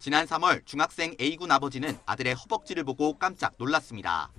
지난 3월 중학생 A군 아버지는 아들의 허벅지를 보고 깜짝 놀랐습니다.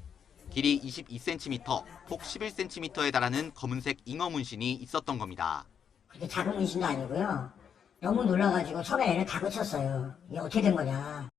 길이 22cm, 폭 11cm에 달하는 검은색 잉어 문신이 있었던 겁니다. 그게 작은 문신도 아니고요. 너무 놀라가지고 처음에 애를 다 고쳤어요. 이게 어떻게 된 거냐.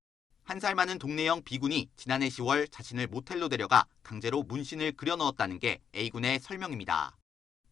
한 살 많은 동네형 B군이 지난해 10월 자신을 모텔로 데려가 강제로 문신을 그려 넣었다는 게 A군의 설명입니다.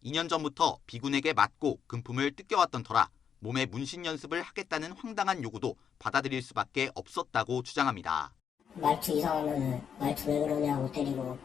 2년 전부터 B군에게 맞고 금품을 뜯겨왔던 터라 몸에 문신 연습을 하겠다는 황당한 요구도 받아들일 수밖에 없었다고 주장합니다. 말투 이상하면 말투 왜 그러냐고 때리고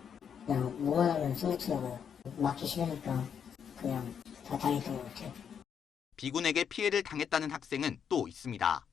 그냥 뭐만 하면 숨붙이다가 맞기 싫으니까 그냥 다 당했던 것 같아요. B군에게 피해를 당했다는 학생은 또 있습니다.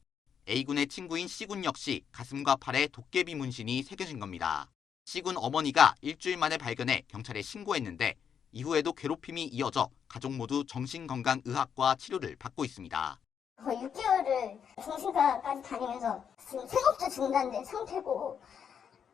A군의 친구인 C군 역시 가슴과 팔에 도깨비 문신이 새겨진 겁니다. C군 어머니가 일주일 만에 발견해 경찰에 신고했는데 이후에도 괴롭힘이 이어져 가족 모두 정신건강의학과 치료를 받고 있습니다. 거의 6개월을 정신과까지 다니면서 지금 생업도 중단된 상태고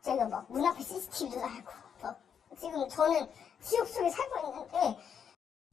제가 막 문 앞에 CCTV도 달고 막 지금 저는 지옥 속에 살고 있는데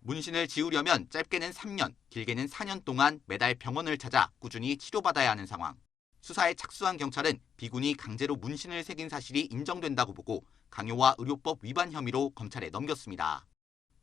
문신을 지우려면 짧게는 3년, 길게는 4년 동안 매달 병원을 찾아 꾸준히 치료받아야 하는 상황. 수사에 착수한 경찰은 B군이 강제로 문신을 새긴 사실이 인정된다고 보고 강요와 의료법 위반 혐의로 검찰에 넘겼습니다.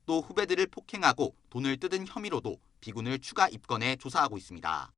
또 후배들을 폭행하고 돈을 뜯은 혐의로도 B군을 추가 입건해 조사하고 있습니다.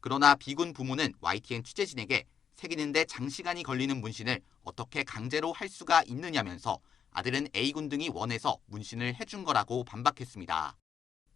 그러나 B군 부모는 YTN 취재진에게 새기는데 장시간이 걸리는 문신을 어떻게 강제로 할 수가 있느냐면서 아들은 A군 등이 원해서 문신을 해준 거라고 반박했습니다.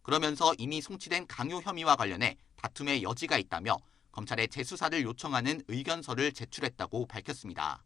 그러면서 이미 송치된 강요 혐의와 관련해 다툼의 여지가 있다며 검찰에 재수사를 요청하는 의견서를 제출했다고 밝혔습니다.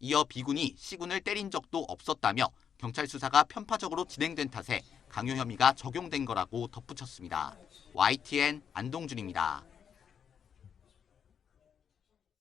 이어 B군이 C군을 때린 적도 없었다며 경찰 수사가 편파적으로 진행된 탓에 강요 혐의가 적용된 거라고 덧붙였습니다. YTN 안동준입니다.